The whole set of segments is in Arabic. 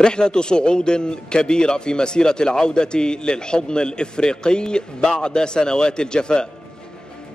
رحلة صعود كبيرة في مسيرة العودة للحضن الإفريقي بعد سنوات الجفاء.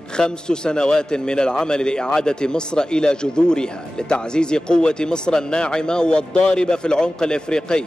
خمس سنوات من العمل لإعادة مصر إلى جذورها لتعزيز قوة مصر الناعمة والضاربة في العمق الإفريقي.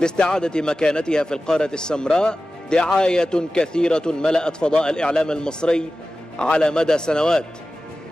لاستعادة مكانتها في القارة السمراء دعاية كثيرة ملأت فضاء الإعلام المصري على مدى سنوات.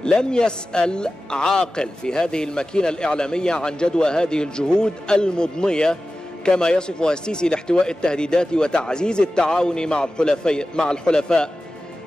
لم يسأل عاقل في هذه الماكينة الإعلامية عن جدوى هذه الجهود المضنية كما يصفها السيسي لاحتواء التهديدات وتعزيز التعاون مع الحلفاء مع الحلفاء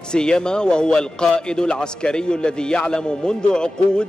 سيما وهو القائد العسكري الذي يعلم منذ عقود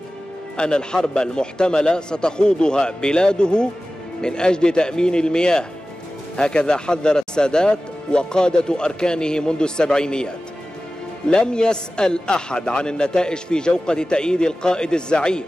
أن الحرب المحتملة ستخوضها بلاده من أجل تأمين المياه. هكذا حذر السادات وقادة أركانه منذ السبعينيات. لم يسأل أحد عن النتائج في جوقة تأييد القائد الزعيم.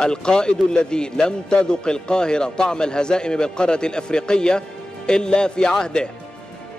القائد الذي لم تذق القاهرة طعم الهزائم بالقارة الأفريقية إلا في عهده.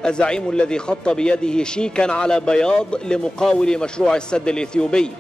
الزعيم الذي خط بيده شيكا على بياض لمقاول مشروع السد الإثيوبي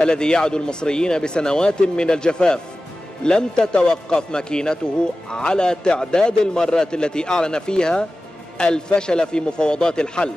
الذي يعد المصريين بسنوات من الجفاف. لم تتوقف ماكينته على تعداد المرات التي أعلن فيها الفشل في مفاوضات الحل.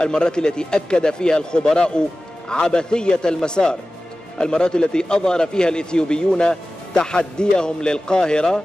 المرات التي أكد فيها الخبراء عبثية المسار المرات التي أظهر فيها الإثيوبيون تحديهم للقاهرة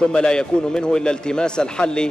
ثم لا يكون منه إلا التماس الحل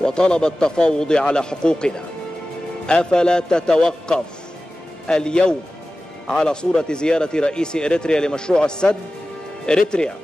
وطلب التفاوض على حقوقنا. أفلا تتوقف اليوم على صورة زيارة رئيس إريتريا لمشروع السد؟ إريتريا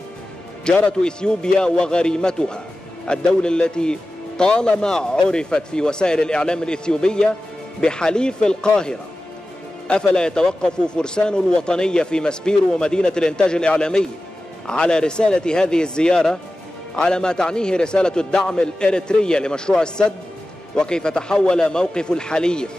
جارة إثيوبيا وغريمتها الدولة التي طالما عرفت في وسائل الإعلام الإثيوبية بحليف القاهرة. أفلا يتوقف فرسان الوطنية في مسبير ومدينة الإنتاج الإعلامي على رسالة هذه الزيارة على ما تعنيه رسالة الدعم الإريترية لمشروع السد وكيف تحول موقف الحليف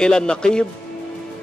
إلى النقيض.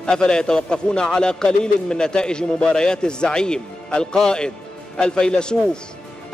أفلا يتوقفون على قليل من نتائج مباريات الزعيم القائد الفيلسوف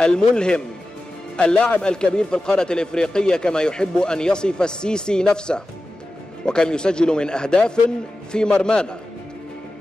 الملهم اللاعب الكبير في القارة الإفريقية كما يحب أن يصف السيسي نفسه. وكم يسجل من أهداف في مرمانا.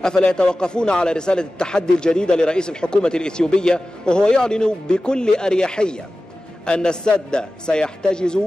أفلا يتوقفون على رسالة التحدي الجديدة لرئيس الحكومة الإثيوبية وهو يعلن بكل أريحية أن السد سيحتجز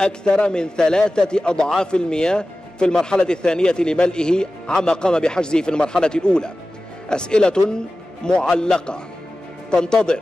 أكثر من ثلاثة أضعاف المياه في المرحلة الثانية لملئه عما قام بحجزه في المرحلة الأولى. أسئلة معلقة. تنتظر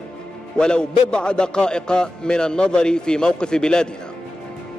ولو بضع دقائق من النظر في موقف بلادنا.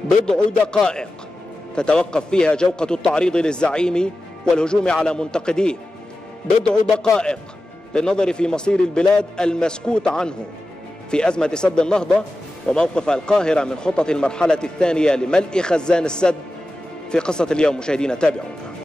بضع دقائق. تتوقف فيها جوقة التعريض للزعيم والهجوم على منتقديه. بضع دقائق للنظر في مصير البلاد المسكوت عنه. في أزمة سد النهضة وموقف القاهرة من خطة المرحلة الثانية لملء خزان السد. في قصة اليوم مشاهدينا تابعونا.